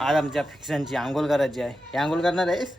आज आमच्या फिक्सांची आंघोळ करायची आहे. हे आंघोळ करणार आहेस?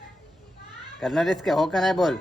करणार आहेस का? हो का नाही बोल.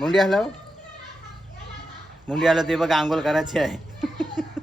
मुंडी हलव. मुंडी हलव ते बघा आंघोळ करायची आहे.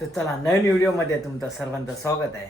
तर चला नवीन व्हिडिओमध्ये तुमचं सर्वांचं स्वागत आहे.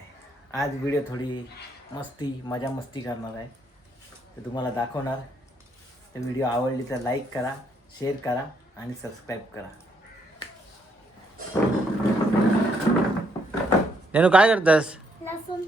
आज व्हिडिओ थोडी मस्ती मजा मस्ती करणार आहे. तर तुम्हाला दाखवणार. तर व्हिडिओ आवडली तर लाईक करा. शेअर करा आणि सबस्क्राईब करा. नेनू काय करतस? लसूण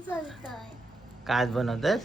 काय बनवतस?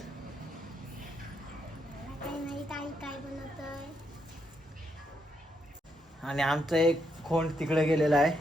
आणि आमचं एक खोंड तिकडे गेलेला आहे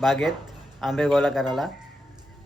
बागेत आंबे गोळा करायला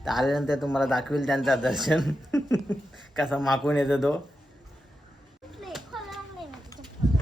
तर आल्यानंतर तुम्हाला दाखवेल त्यांचा दर्शन. कसा मागून येतो तो.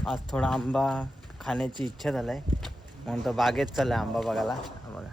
आज थोडा आंबा खाण्याची इच्छा झालाय. म्हणून तर बागेत चाललाय आंबा बघायला. बघा.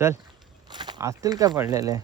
चल. असतील का पडलेले?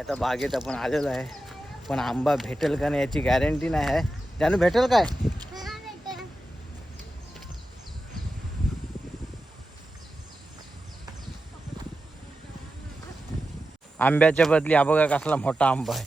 आता बागेत आपण आलेलो आहे. पण आंबा भेटेल का नाही याची गॅरंटी नाही आहे. त्यानं भेटेल काय? आंब्याच्या बदली हा बघा कसला मोठा आंबा आहे.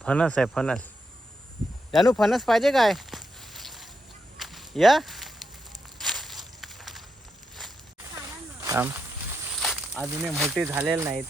फणस आहे फणस. जानू फणस पाहिजे काय? या. थांब. अजून हे मोठे झालेले नाहीत.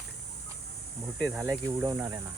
मोठे झाले की उडवणार आहे ना.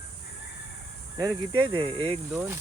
नाही किती आहेत हे एक दोन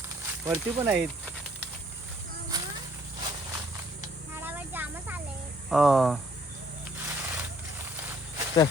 वरती पण आहेत. चल.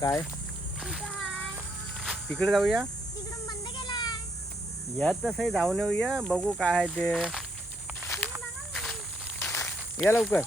काय. तिकडे जाऊया? या तसंही जाऊन येऊया. बघू काय आहे ते. या लवकर.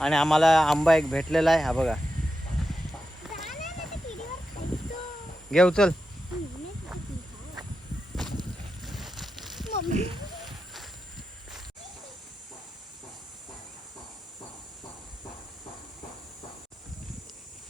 आणि आम्हाला आंबा एक भेटलेला आहे हा बघा. घेऊ चल. घे उचल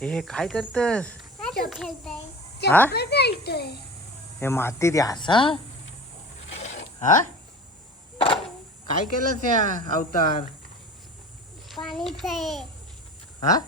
हे काय करतस? हा? हे मातीत असा? हा? काय केलंस या अवतार? पाणीच आहे. हा?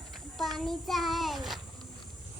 पाणीच आहे.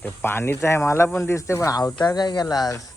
ते पाणीच आहे मला पण दिसते पण अवतार काय केलास?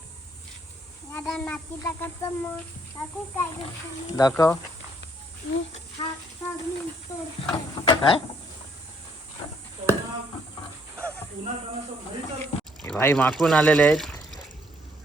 आता नाती टाकायचं मग. टाकू काय करतो मी? दाखव. मी हा. काय? हे भाई माकून आलेले आहेत.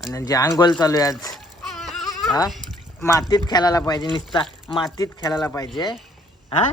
आणि त्यांची आंघोळ चालू आहे आज. हा? मातीत खेळायला पाहिजे निस्ता मातीत खेळायला पाहिजे. हा?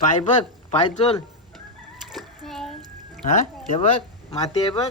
पाय बघ पाय चोल. हा? ते बघ माती आहे बघ.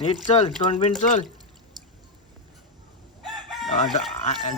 नीट चल तोंड बिंड चल.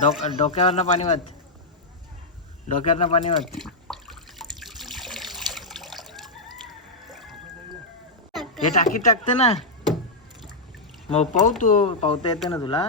डो- डोक्यावरनं पाणी वाच डोक्यावरनं पाणी वाच हे टाकीत टाकते ना. मग पाहू तू पावता येते ना तुला.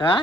का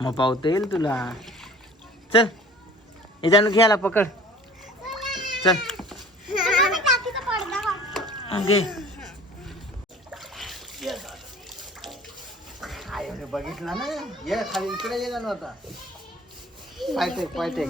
मग पावता येईल तुला. चल याच्यानं घ्यायला पकड. चल. हा, घे. बघितला ना? ये खाली इकडे ये ना आता. पाय टेक पाय टेक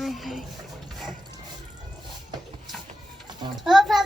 ओ बाबा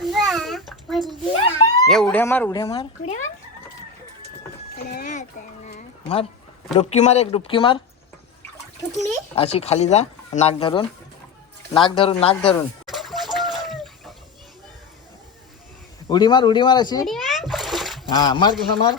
वरती ना. ये उड्या मार उड्या मार. मार. डुबकी मार एक डुबकी मार. अशी खाली जा नाक धरून. नाक धरून नाक धरून. उडी मार उडी मार अशी. हा मार कसा मार.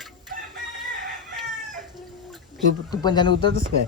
तू तू पण त्याने उतरतस काय?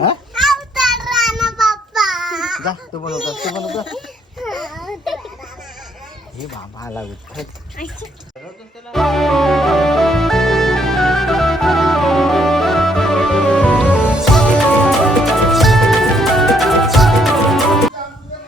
हा? जा तू पण उतर तू पण उतर. हे बाबा आला उतर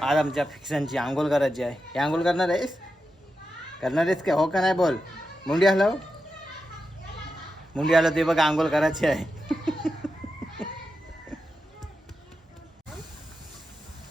आज आमच्या फिक्सनची आंघोळ करायची आहे. हे आंघोळ करणार आहेस? करणार आहेस का हो का नाही बोल. मुंडी हलव. मुंडी आलं ते बघा आंघोळ करायची आहे.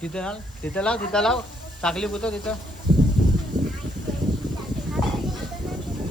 तिथं लाव तिथं लाव तिथं लाव. चाकली पुतो तिथं.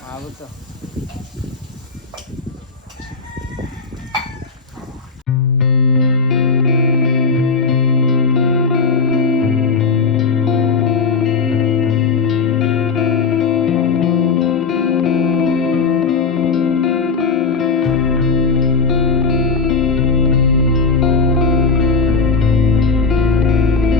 हा पुतो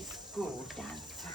am a disco dancer.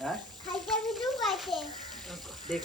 हा? दे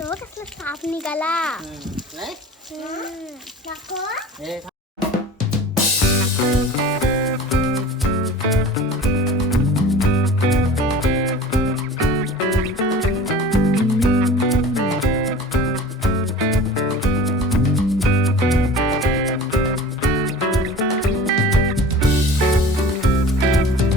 कसला साप निघाला? दाखव.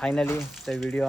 फायनली तर व्हिडिओ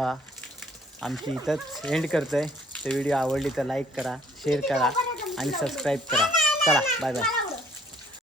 आमची इथंच एंड करतोय. तर व्हिडिओ आवडली तर लाईक करा शेअर करा आणि सबस्क्राईब करा. चला बाय बाय